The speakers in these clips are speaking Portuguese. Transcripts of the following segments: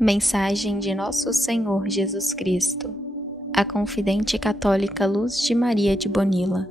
Mensagem de Nosso Senhor Jesus Cristo, a Confidente Católica Luz de Maria de Bonila,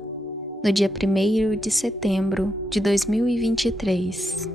no dia 1 de setembro de 2023.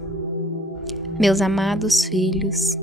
Meus amados filhos,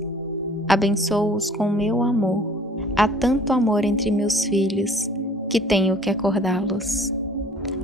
abençoo-os com meu amor. Há tanto amor entre meus filhos que tenho que acordá-los.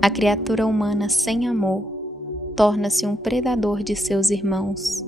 A criatura humana sem amor torna-se um predador de seus irmãos,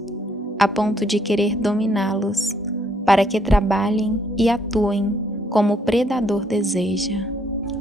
a ponto de querer dominá-los para que trabalhem e atuem como o predador deseja.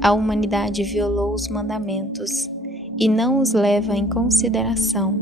A humanidade violou os mandamentos e não os leva em consideração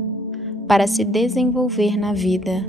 para se desenvolver na vida.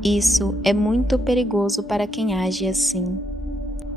Isso é muito perigoso para quem age assim,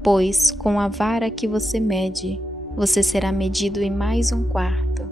pois com a vara que você mede, você será medido em mais um quarto.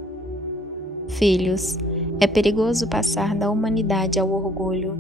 Filhos, é perigoso passar da humanidade ao orgulho.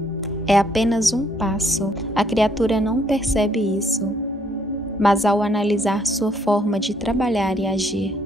É apenas um passo. A criatura não percebe isso. Mas ao analisar sua forma de trabalhar e agir,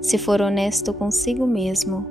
se for honesto consigo mesmo,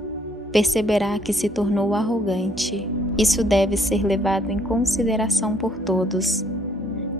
perceberá que se tornou arrogante. Isso deve ser levado em consideração por todos.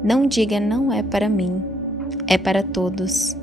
Não diga não é para mim, é para todos.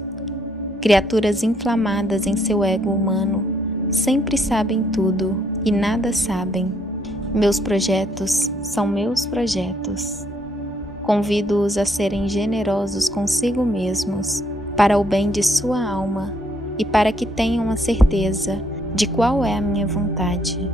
Criaturas inflamadas em seu ego humano sempre sabem tudo e nada sabem. Meus projetos são meus projetos. Convido-os a serem generosos consigo mesmos, para o bem de sua alma e para que tenham a certeza de qual é a minha vontade.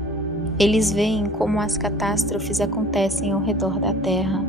Eles veem como as catástrofes acontecem ao redor da terra,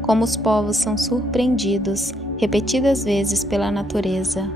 como os povos são surpreendidos repetidas vezes pela natureza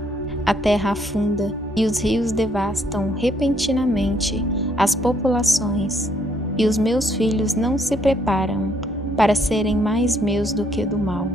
a terra afunda e os rios devastam repentinamente as populações, e os meus filhos não se preparam para serem mais meus do que do mal.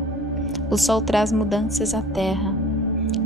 O sol traz mudanças à terra,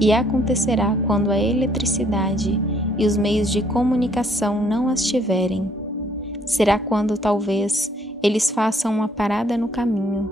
e acontecerá quando a eletricidade e os meios de comunicação não as tiverem. Será quando talvez eles façam uma parada no caminho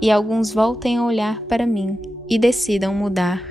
e alguns voltem a olhar para mim e decidam mudar.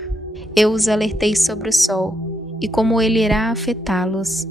Eu os alertei sobre o sol e como ele irá afetá-los,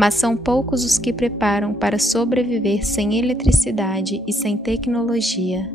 mas são poucos os que preparam para sobreviver sem eletricidade e sem tecnologia.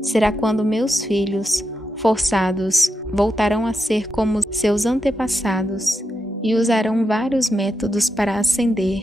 Será quando meus filhos, forçados, voltarão a ser como seus antepassados e usarão vários métodos para acender,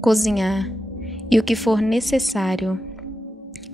cozinhar e o que for necessário.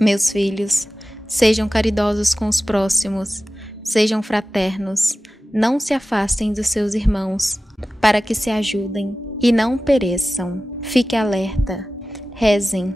Meus filhos, sejam caridosos com os próximos, sejam fraternos, não se afastem dos seus irmãos, para que se ajudem e não pereçam. Fique alerta, rezem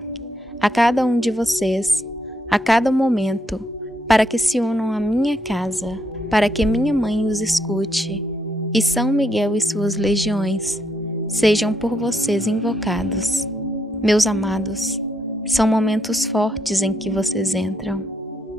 a cada um de vocês, a cada momento, para que se unam à minha casa, para que minha mãe os escute, e São Miguel e suas legiões sejam por vocês invocados. Meus amados, são momentos fortes em que vocês entram.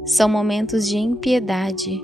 São momentos de impiedade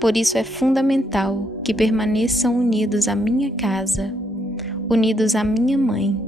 por isso é fundamental que permaneçam unidos à minha casa, unidos à minha mãe,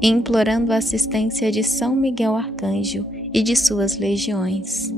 implorando a assistência de São Miguel Arcanjo e de suas legiões.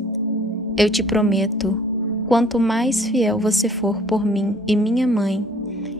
Eu te prometo, quanto mais fiel você for por mim e minha mãe,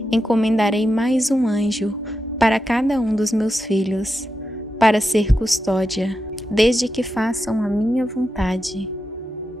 encomendarei mais um anjo para cada um dos meus filhos, para ser custódia, desde que façam a minha vontade.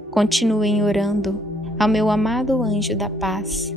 Continuem orando ao meu amado anjo da paz,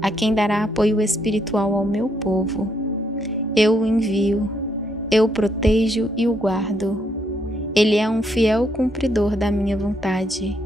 a quem dará apoio espiritual ao meu povo. Eu o envio, eu o protejo e o guardo. Ele é um fiel cumpridor da minha vontade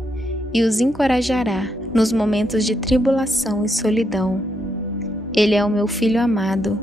e os encorajará nos momentos de tribulação e solidão. Ele é o meu filho amado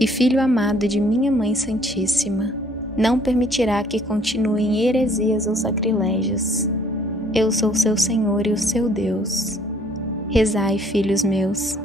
e filho amado de minha Mãe Santíssima. Não permitirá que continuem heresias ou sacrilégios. Eu sou seu Senhor e o seu Deus. Rezai, filhos meus,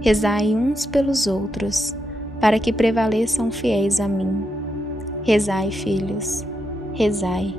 rezai uns pelos outros, para que prevaleçam fiéis a mim. Rezai, filhos, rezai.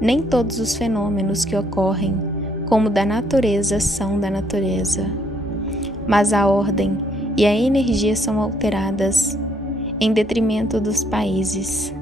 Nem todos os fenômenos que ocorrem, como da natureza, são da natureza, mas a ordem e a energia são alteradas em detrimento dos países.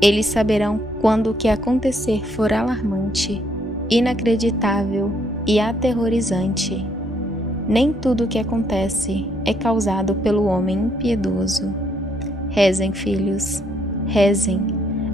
Eles saberão quando o que acontecer for alarmante inacreditável e aterrorizante. Nem tudo o que acontece é causado pelo homem impiedoso. Rezem, filhos, rezem.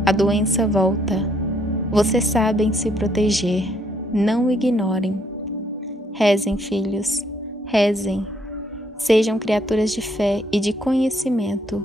A doença volta. Vocês sabem se proteger. não ignorem. Rezem, filhos, rezem. Sejam criaturas de fé e de conhecimento,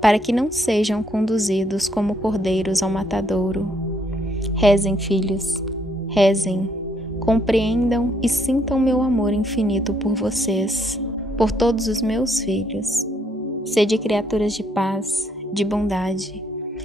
para que não sejam conduzidos como cordeiros ao matadouro. Rezem, filhos, rezem. Compreendam e sintam meu amor infinito por vocês, por todos os meus filhos. Sede criaturas de paz, de bondade,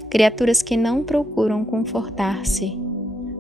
criaturas que não procuram confortar-se,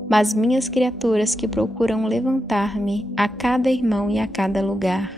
mas minhas criaturas que procuram levantar-me a cada irmão e a cada lugar.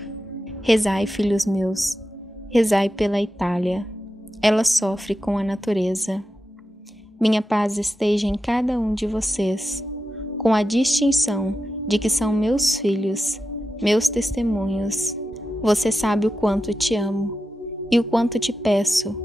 Rezai, filhos meus, rezai pela Itália. Ela sofre com a natureza. Minha paz esteja em cada um de vocês, com a distinção de que são meus filhos, meus testemunhos. Você sabe o quanto te amo e o quanto te peço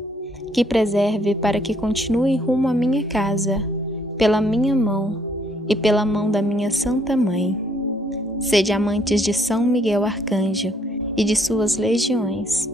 que preserve para que continue rumo à minha casa, pela minha mão e pela mão da minha Santa Mãe. Sede amantes de São Miguel Arcanjo e de suas legiões,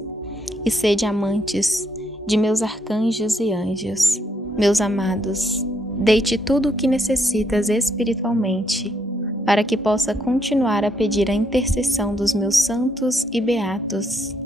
e sede amantes de meus arcanjos e anjos. Meus amados, deite tudo o que necessitas espiritualmente, para que possa continuar a pedir a intercessão dos meus santos e beatos.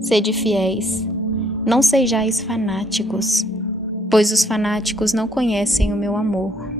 Sede fiéis, não sejais fanáticos, pois os fanáticos não conhecem o meu amor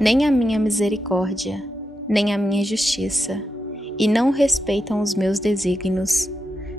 nem a minha misericórdia, nem a minha justiça, e não respeitam os meus desígnios,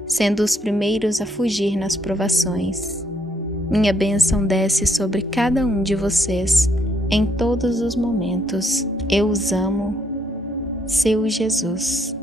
sendo os primeiros a fugir nas provações. Minha bênção desce sobre cada um de vocês em todos os momentos. Eu os amo, seu Jesus.